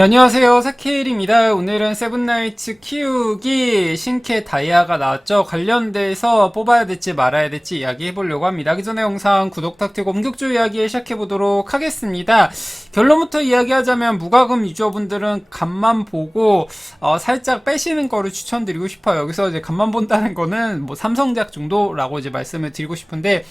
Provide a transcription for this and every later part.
네, 안녕하세요. 사케일입니다. 오늘은 세븐나이츠 키우기 신캐 다이아가 나왔죠. 관련돼서 뽑아야 될지 말아야 될지 이야기 해보려고 합니다. 그 전에 영상 구독 탁트고 본격적으로 이야기 시작해보도록 하겠습니다. 결론부터 이야기하자면 무과금 유저분들은 간만 보고 어, 살짝 빼시는 거를 추천드리고 싶어요. 여기서 이제 간만 본다는 거는 뭐 삼성작 정도라고 이제 말씀을 드리고 싶은데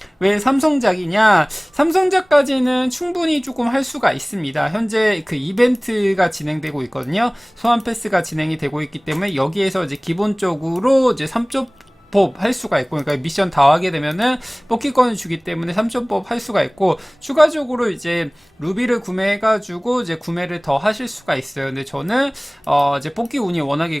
왜 삼성작이냐? 삼성작까지는 충분히 조금 할 수가 있습니다. 현재 그 이벤트가 진행되고 있거든요. 소환 패스가 진행이 되고 있기 때문에 여기에서 이제 기본적으로 이제 3점 법할 수가 있고 그러니까 미션 다 하게 되면은 뽑기권을 주기 때문에 3점법 할 수가 있고 추가적으로 이제 루비를 구매해 가지고 이제 구매를 더 하실 수가 있어요. 근데 저는 어 이제 뽑기 운이 워낙에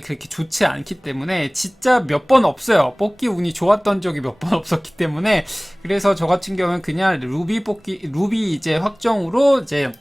그렇게 좋지 않기 때문에 진짜 몇 번 없어요. 뽑기 운이 좋았던 적이 몇 번 없었기 때문에 그래서 저 같은 경우는 그냥 루비 뽑기 루비 이제 확정으로 이제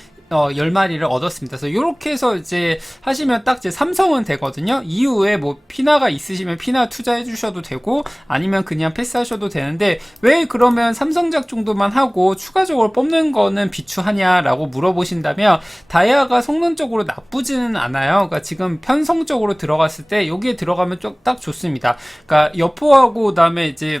어, 10마리를 얻었습니다. 그래서 이렇게 해서 이제 하시면 딱 이제 삼성은 되거든요. 이후에 뭐 피나가 있으시면 피나 투자해 주셔도 되고 아니면 그냥 패스하셔도 되는데 왜 그러면 삼성작 정도만 하고 추가적으로 뽑는 거는 비추하냐라고 물어보신다면 다이아가 성능적으로 나쁘지는 않아요. 그러니까 지금 편성적으로 들어갔을 때 여기에 들어가면 좀딱 좋습니다. 그러니까 여포하고 그다음에 이제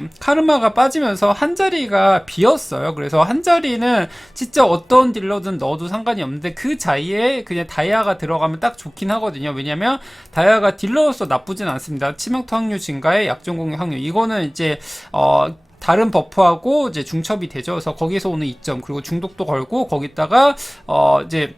카르마가 빠지면서 한 자리가 비었어요. 그래서 한 자리는 진짜 어떤 딜러든 넣어도 상관 이 없는데 그 자리에 그냥 다이아가 들어가면 딱 좋긴 하거든요. 왜냐면 다이아가 딜러로서 나쁘진 않습니다. 치명타 확률 증가에 약점 공격 확률 이거는 이제 어 다른 버프하고 이제 중첩이 되죠. 그래서 거기서 오는 이점 그리고 중독도 걸고 거기다가 어 이제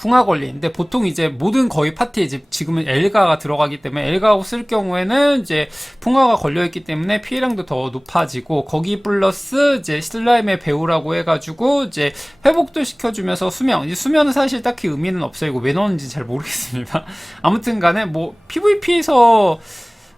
풍화 걸리는데 보통 이제 모든 거의 파티에 이제 지금은 엘가가 들어가기 때문에 엘가を쓸 경우에는 이제 풍화가 걸려 있기 때문에 피해량도 더 높아지고 거기 플러스 이제 슬라임의 배우라고 해가지고 이제 회복도 시켜주면서 수면 이 수면은 사실 딱히 의미는 없어요. 이거 왜 넣었는지 잘 모르겠습니다. 아무튼 간에 뭐 PVP에서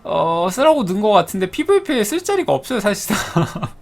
어 쓰라고 넣은 것 같은데 PVP에 쓸 자리가 없어요 사실상.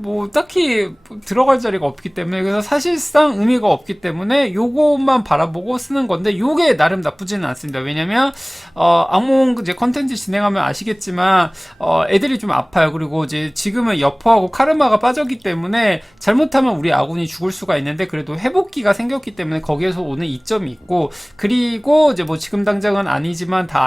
뭐 딱히 들어갈 자리가 없기 때문에 그래서 사실상 의미가 없기 때문에 요것만 바라보고 쓰는 건데 요게 나름 나쁘지는 않습니다. 왜냐면 어 악몽 이제 컨텐츠 진행하면 아시겠지만 어 애들이 좀 아파요. 그리고 이제 지금은 여포하고 카르마가 빠졌기 때문에 잘못하면 우리 아군이 죽을 수가 있는데 그래도 회복기가 생겼기 때문에 거기에서 오는 이점이 있고 그리고 이제 뭐 지금 당장은 아니지만 다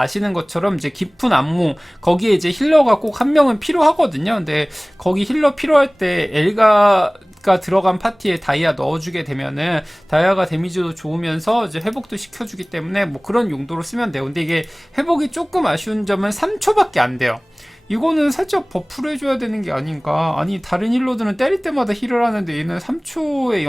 아시는 것처럼 이제 깊은 악몽 거기에 이제 힐러가 꼭 한 명은 필요하거든요. 근데 거기 힐러 필요할 때 엘가 가 들어간 파티에 다이아 넣어주게 되면은 다이아가 데미지도 좋으면서 이제 회복도 시켜주기 때문에 뭐 그런 용도로 쓰면 돼요. 근데 이게 회복이 조금 아쉬운 점은 3초밖에 안 돼요. 이거는 살짝 버프를 해줘야 되는 게 아닌가. 아니 다른 힐러들은 때릴 때마다 힐을 하는데 얘는 3초에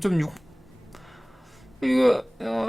0.6 이거 어...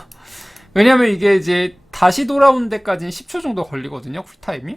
왜냐면 이게 이제 다시 돌아온 데까지는 10초 정도 걸리거든요 쿨타임이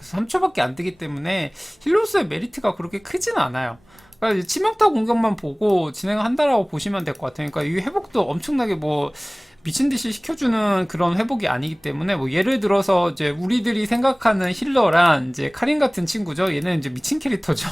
3초밖에 안 되기 때문에 힐로스의 메리트가 그렇게 크진 않아요. 그러니까 치명타 공격만 보고 진행한다라고 보시면 될 것 같아요. 그러니까 이 회복도 엄청나게 뭐 미친 듯이 시켜주는 그런 회복이 아니기 때문에 뭐 예를 들어서 이제 우리들이 생각하는 힐러란 이제 카린 같은 친구죠. 얘는 이제 미친 캐릭터죠.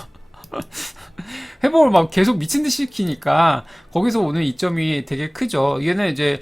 회복을 막 계속 미친 듯이 시키니까 거기서 오는 이점이 되게 크죠. 얘는 이제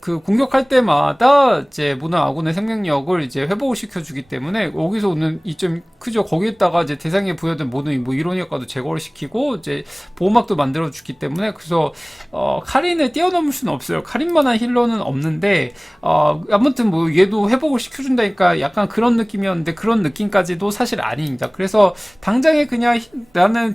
그 공격할 때마다 이제 모든 아군의 생명력을 이제 회복을 시켜주기 때문에 여기서 오는 이점이 크죠. 거기에다가 이제 대상에 부여된 모든 뭐 이론 효과도 제거를 시키고 이제 보호막도 만들어 주기 때문에 그래서 어 카린을 뛰어넘을 수는 없어요. 카린만한 힐러는 없는데 어 아무튼 뭐 얘도 회복을 시켜준다니까 약간 그런 느낌이었는데 그런 느낌까지도 사실 아닙니다. 그래서 당장에 그냥 나는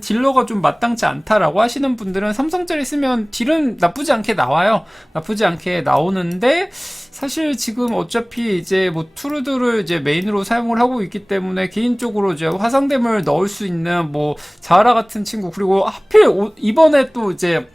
딜러가 좀 마땅치 않다라고 하시는 분들은 삼성짜리 쓰면 딜은 나쁘지 않게 나와요. 나쁘지 않게 나오는데 사실 지금 어차피 이제 뭐 투르드를 이제 메인으로 사용을 하고 있기 때문에 개인적으로 이제 화상댐을 넣을 수 있는 뭐 자라 같은 친구 그리고 하필 오, 이번에 또 이제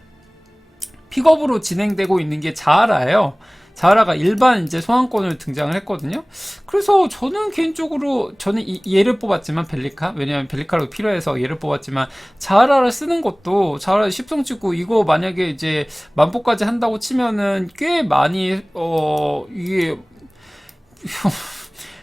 픽업으로 진행되고 있는 게 자라예요. 자라가 일반 이제 소환권을 등장을 했거든요. 그래서 저는 개인적으로 저는 이, 얘를 뽑았지만 벨리카 왜냐면 벨리카로 필요해서 얘를 뽑았지만 자라를 쓰는 것도 자라 10성 찍고 이거 만약에 이제 만포까지 한다고 치면은 꽤 많이 어 이게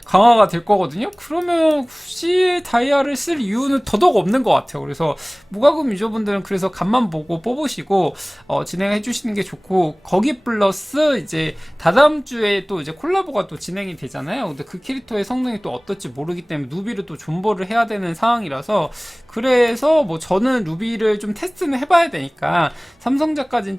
강화가 될 거거든요. 그러면 굳이 다이아를 쓸 이유는 더더욱 없는 것 같아요. 그래서 무과금 유저분들은 그래서 간만 보고 뽑으시고 어, 진행해 주시는 게 좋고 거기 플러스 이제 다다음 주에 또 이제 콜라보가 또 진행이 되잖아요. 근데 그 캐릭터의 성능이 또 어떨지 모르기 때문에 누비를 또 존버를 해야 되는 상황이라서 그래서 뭐 저는 루비를 좀 테스트는 해봐야 되니까 삼성자까지는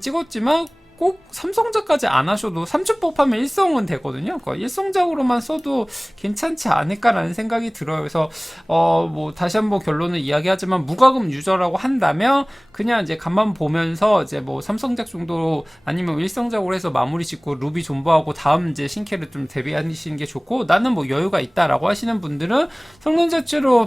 찍었지만 꼭 삼성자까지 안 하셔도 3주법 하면 일성은 되거든요. 그러니까 일성작으로만 써도 괜찮지 않을까라는 생각이 들어요. 그래서 어 뭐 다시 한번 결론을 이야기하지만 무과금 유저라고 한다면 그냥 이제 간만 보면서 이제 뭐 삼성작 정도로 아니면 일성작으로 해서 마무리 짓고 루비 존버하고 다음 이제 신캐를 좀 대비하시는 게 좋고 나는 뭐 여유가 있다라고 하시는 분들은 성능 자체로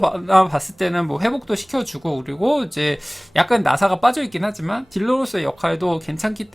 봐- 봤을 때는 뭐 회복도 시켜주고 그리고 이제 약간 나사가 빠져 있긴 하지만 딜러로서의 역할도 괜찮기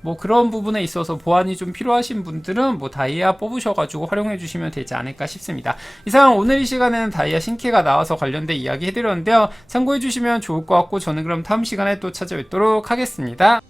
뭐 그런 부분에 있어서 보완이 좀 필요하신 분들은 뭐 다이아 뽑으셔가지고 활용해 주시면 되지 않을까 싶습니다. 이상 오늘 이 시간에는 다이아 신캐가 나와서 관련된 이야기 해드렸는데요. 참고해 주시면 좋을 것 같고 저는 그럼 다음 시간에 또 찾아뵙도록 하겠습니다.